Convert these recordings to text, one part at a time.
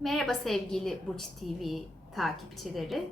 Merhaba sevgili Burç TV takipçileri.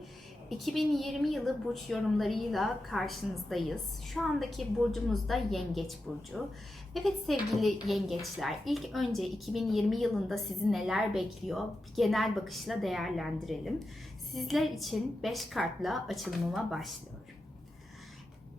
2020 yılı burç yorumlarıyla karşınızdayız. Şu andaki burcumuz da Yengeç burcu. Evet sevgili yengeçler, ilk önce 2020 yılında sizi neler bekliyor bir genel bakışla değerlendirelim. Sizler için 5 kartla açılımıma başlıyorum.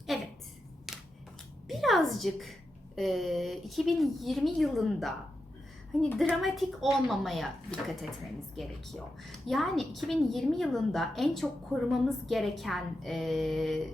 Evet, birazcık e, 2020 yılında hani dramatik olmamaya dikkat etmemiz gerekiyor. Yani 2020 yılında en çok korumamız gereken e,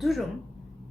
durum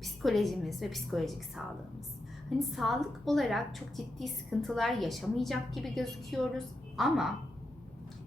psikolojimiz ve psikolojik sağlığımız. Hani sağlık olarak çok ciddi sıkıntılar yaşamayacak gibi gözüküyoruz ama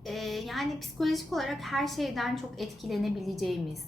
e, yani psikolojik olarak her şeyden çok etkilenebileceğimiz,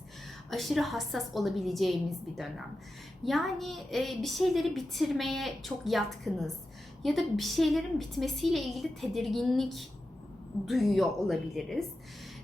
aşırı hassas olabileceğimiz bir dönem. Yani e, bir şeyleri bitirmeye çok yatkınız ya da bir şeylerin bitmesiyle ilgili tedirginlik duyuyor olabiliriz.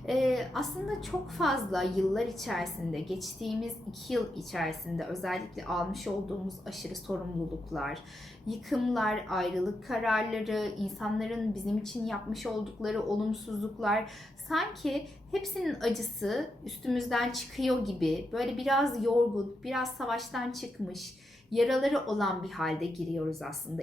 Ee, aslında çok fazla yıllar içerisinde, geçtiğimiz iki yıl içerisinde özellikle almış olduğumuz aşırı sorumluluklar, yıkımlar, ayrılık kararları, insanların bizim için yapmış oldukları olumsuzluklar sanki hepsinin acısı üstümüzden çıkıyor gibi böyle biraz yorgun, biraz savaştan çıkmış, yaraları olan bir halde giriyoruz aslında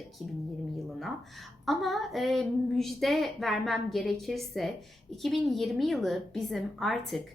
2020 yılına. Ama e, müjde vermem gerekirse 2020 yılı bizim artık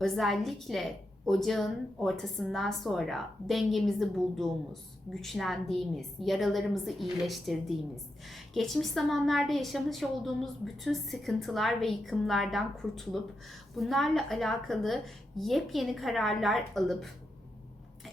özellikle ocağın ortasından sonra dengemizi bulduğumuz, güçlendiğimiz, yaralarımızı iyileştirdiğimiz, geçmiş zamanlarda yaşamış olduğumuz bütün sıkıntılar ve yıkımlardan kurtulup bunlarla alakalı yepyeni kararlar alıp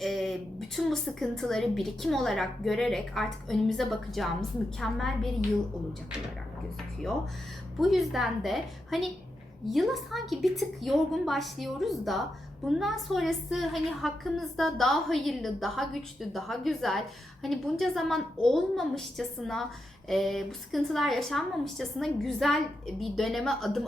e, bütün bu sıkıntıları birikim olarak görerek artık önümüze bakacağımız mükemmel bir yıl olacak olarak gözüküyor. Bu yüzden de hani yıla sanki bir tık yorgun başlıyoruz da bundan sonrası hani hakkımızda daha hayırlı, daha güçlü, daha güzel, hani bunca zaman olmamışçasına e, bu sıkıntılar yaşanmamışçasına güzel bir döneme adım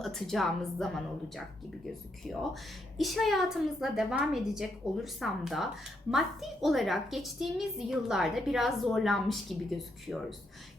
atacağımız zaman olacak gibi gözüküyor. İş hayatımızla devam edecek olursam da maddi olarak geçtiğimiz yıllarda biraz zorlanmış gibi gözüküyoruz.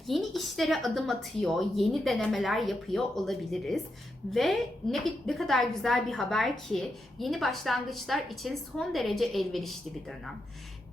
Yeni işlere adım atıyor, yeni denemeler yapıyor olabiliriz ve ne, ne kadar güzel bir haber ki yeni başlangıçlar için son derece elverişli bir dönem.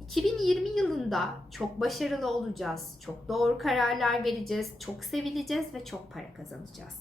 2020 yılında çok başarılı olacağız, çok doğru kararlar vereceğiz, çok sevileceğiz ve çok para kazanacağız.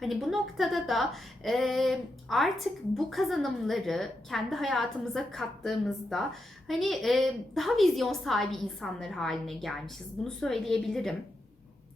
Hani bu noktada da e, artık bu kazanımları kendi hayatımıza kattığımızda hani e, daha vizyon sahibi insanlar haline gelmişiz. Bunu söyleyebilirim.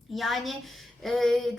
Yani e,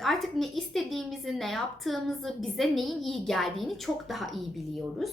artık ne istediğimizi, ne yaptığımızı, bize neyin iyi geldiğini çok daha iyi biliyoruz.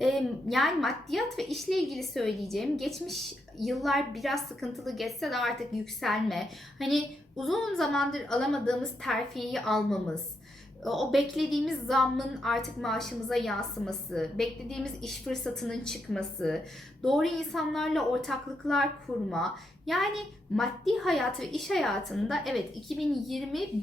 E, yani maddiyat ve işle ilgili söyleyeceğim, geçmiş yıllar biraz sıkıntılı geçse de artık yükselme, hani uzun zamandır alamadığımız terfiyi almamız, o beklediğimiz zammın artık maaşımıza yansıması, beklediğimiz iş fırsatının çıkması, doğru insanlarla ortaklıklar kurma, yani maddi hayat ve iş hayatında evet 2020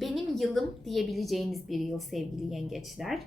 benim yılım diyebileceğiniz bir yıl sevgili yengeçler.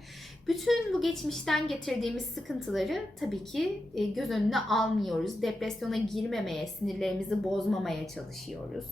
Bütün bu geçmişten getirdiğimiz sıkıntıları tabii ki e, göz önüne almıyoruz. Depresyona girmemeye, sinirlerimizi bozmamaya çalışıyoruz.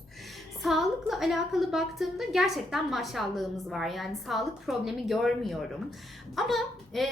Sağlıkla alakalı baktığımda gerçekten maşallahımız var. Yani sağlık problemi görmüyorum. Ama e,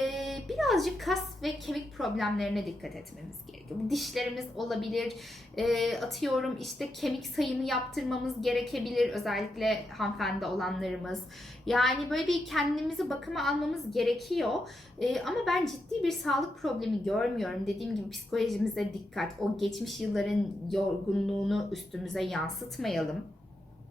birazcık kas ve kemik problemlerine dikkat etmemiz gerekiyor. Dişlerimiz olabilir. E, atıyorum işte kemik sayımı yaptırmamız gerekebilir. Özellikle hanımefendi olanlarımız. Yani böyle bir kendimizi bakıma almamız gerekiyor. E, ama ben ciddi bir sağlık problemi görmüyorum. Dediğim gibi psikolojimize dikkat. O geçmiş yılların yorgunluğunu üstümüze yansıtmayalım.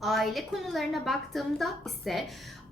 Aile konularına baktığımda ise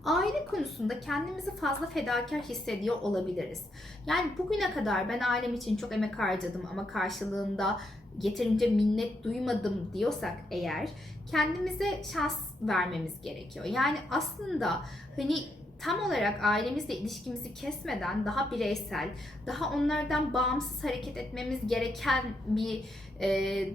aile konusunda kendimizi fazla fedakar hissediyor olabiliriz. Yani bugüne kadar ben ailem için çok emek harcadım ama karşılığında yeterince minnet duymadım diyorsak eğer kendimize şans vermemiz gerekiyor. Yani aslında hani tam olarak ailemizle ilişkimizi kesmeden daha bireysel, daha onlardan bağımsız hareket etmemiz gereken bir e,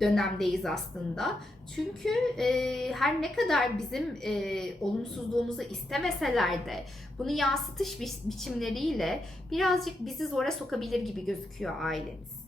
dönemdeyiz aslında. Çünkü e, her ne kadar bizim e, olumsuzluğumuzu istemeseler de bunu yansıtış bi- biçimleriyle birazcık bizi zora sokabilir gibi gözüküyor ailemiz.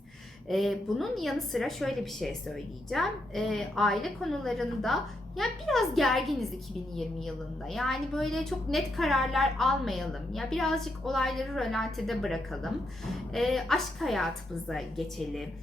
E, bunun yanı sıra şöyle bir şey söyleyeceğim. E, aile konularında Ya biraz gerginiz 2020 yılında. Yani böyle çok net kararlar almayalım. Ya birazcık olayları rölantide bırakalım. Ee, aşk hayatımıza geçelim.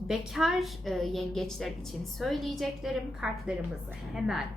Bekar e, yengeçler için söyleyeceklerim kartlarımızı hemen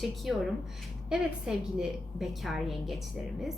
çekiyorum. Evet sevgili bekar yengeçlerimiz,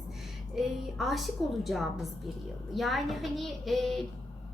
e, aşık olacağımız bir yıl. Yani hani e,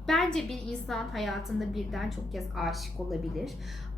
bence bir insan hayatında birden çok kez aşık olabilir.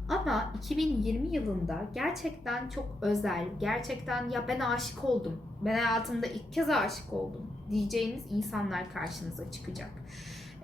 Ama 2020 yılında gerçekten çok özel, gerçekten ya ben aşık oldum, ben hayatımda ilk kez aşık oldum diyeceğiniz insanlar karşınıza çıkacak.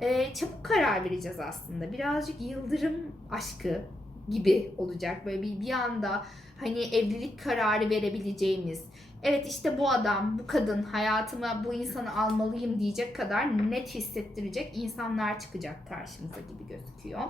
Ee, çabuk karar vereceğiz aslında. Birazcık yıldırım aşkı gibi olacak. Böyle bir, bir anda hani evlilik kararı verebileceğimiz, evet işte bu adam, bu kadın hayatıma bu insanı almalıyım diyecek kadar net hissettirecek insanlar çıkacak karşımıza gibi gözüküyor.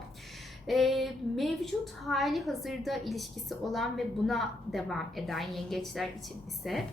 Ee, mevcut hali hazırda ilişkisi olan ve buna devam eden yengeçler için ise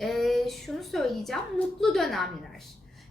ee, şunu söyleyeceğim. Mutlu dönemler.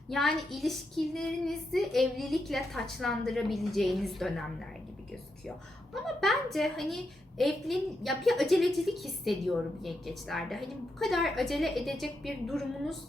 Yani ilişkilerinizi evlilikle taçlandırabileceğiniz dönemler gibi gözüküyor. Ama bence hani evlen ya bir acelecilik hissediyorum yengeçlerde. Hani bu kadar acele edecek bir durumunuz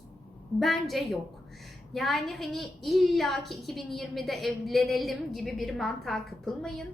bence yok. Yani hani illaki 2020'de evlenelim gibi bir mantığa kapılmayın.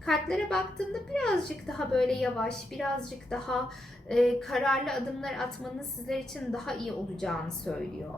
Kartlara baktığımda birazcık daha böyle yavaş, birazcık daha e, kararlı adımlar atmanız sizler için daha iyi olacağını söylüyor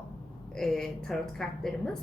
e, tarot kartlarımız.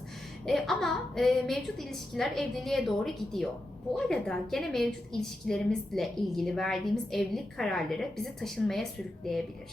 E, ama e, mevcut ilişkiler evliliğe doğru gidiyor. Bu arada gene mevcut ilişkilerimizle ilgili verdiğimiz evlilik kararları bizi taşınmaya sürükleyebilir.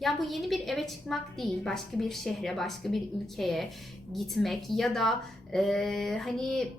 Yani bu yeni bir eve çıkmak değil, başka bir şehre, başka bir ülkeye gitmek ya da e, hani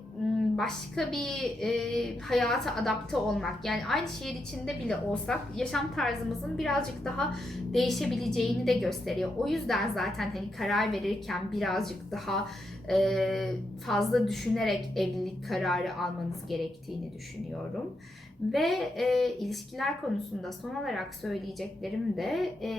başka bir e, hayata adapte olmak. Yani aynı şehir içinde bile olsak yaşam tarzımızın birazcık daha değişebileceğini de gösteriyor. O yüzden zaten hani karar verirken birazcık daha e, fazla düşünerek evlilik kararı almanız gerektiğini düşünüyorum. Ve e, ilişkiler konusunda son olarak söyleyeceklerim de e,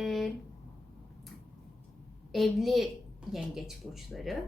evli yengeç burçları.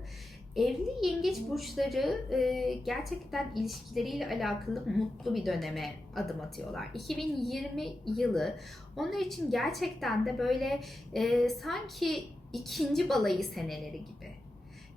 Evli yengeç burçları e, gerçekten ilişkileriyle alakalı mutlu bir döneme adım atıyorlar. 2020 yılı onlar için gerçekten de böyle e, sanki ikinci balayı seneleri gibi.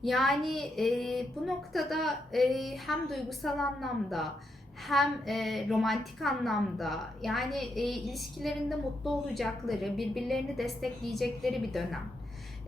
Yani e, bu noktada e, hem duygusal anlamda hem e, romantik anlamda yani e, ilişkilerinde mutlu olacakları, birbirlerini destekleyecekleri bir dönem.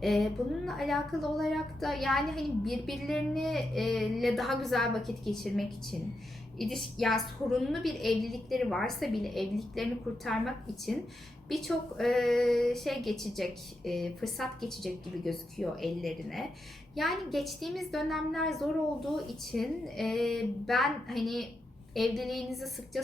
E, bununla alakalı olarak da yani hani birbirlerine daha güzel vakit geçirmek için ilişki, yani sorunlu bir evlilikleri varsa bile evliliklerini kurtarmak için birçok e, şey geçecek, e, fırsat geçecek gibi gözüküyor ellerine. Yani geçtiğimiz dönemler zor olduğu için e, ben hani evliliğinizi sıkça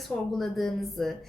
sorguladığınızı,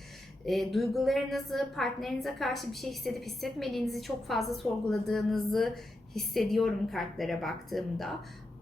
e, duygularınızı partnerinize karşı bir şey hissedip hissetmediğinizi çok fazla sorguladığınızı hissediyorum kartlara baktığımda.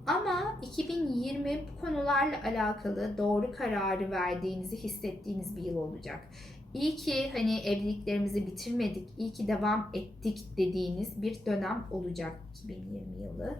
Ama 2020 bu konularla alakalı doğru kararı verdiğinizi hissettiğiniz bir yıl olacak. İyi ki hani evliliklerimizi bitirmedik, iyi ki devam ettik dediğiniz bir dönem olacak 2020 yılı.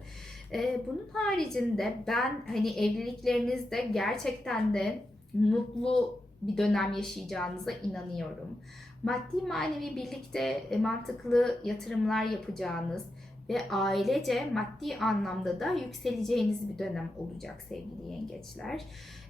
Ee, bunun haricinde ben hani evliliklerinizde gerçekten de mutlu bir dönem yaşayacağınıza inanıyorum. Maddi manevi birlikte e, mantıklı yatırımlar yapacağınız ve ailece maddi anlamda da yükseleceğiniz bir dönem olacak sevgili yengeçler.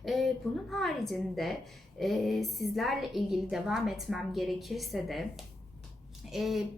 Ee, bunun haricinde e, sizlerle ilgili devam etmem gerekirse de e,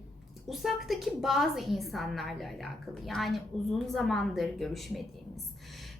uzaktaki bazı insanlarla alakalı yani uzun zamandır görüşmediğimiz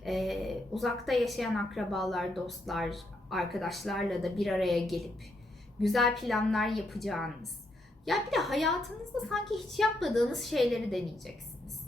e, uzakta yaşayan akrabalar, dostlar, arkadaşlarla da bir araya gelip güzel planlar yapacağınız ya bir de hayatınızda sanki hiç yapmadığınız şeyleri deneyeceksiniz.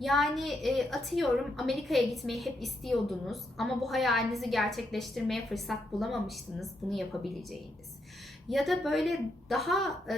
Yani e, atıyorum Amerika'ya gitmeyi hep istiyordunuz ama bu hayalinizi gerçekleştirmeye fırsat bulamamıştınız. Bunu yapabileceğiniz. Ya da böyle daha e,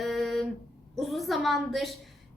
uzun zamandır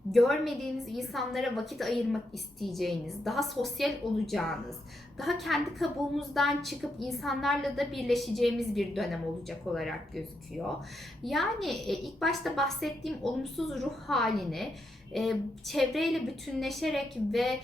görmediğiniz insanlara vakit ayırmak isteyeceğiniz, daha sosyal olacağınız, daha kendi kabuğumuzdan çıkıp insanlarla da birleşeceğimiz bir dönem olacak olarak gözüküyor. Yani e, ilk başta bahsettiğim olumsuz ruh halini e, çevreyle bütünleşerek ve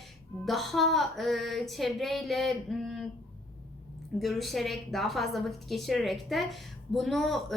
daha e, çevreyle görüşerek, daha fazla vakit geçirerek de bunu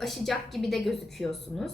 aşacak gibi de gözüküyorsunuz.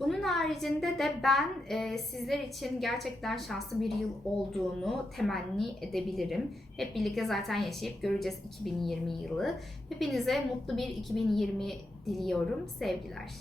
Bunun haricinde de ben e, sizler için gerçekten şanslı bir yıl olduğunu temenni edebilirim. Hep birlikte zaten yaşayıp göreceğiz 2020 yılı. Hepinize mutlu bir 2020 diliyorum. Sevgiler.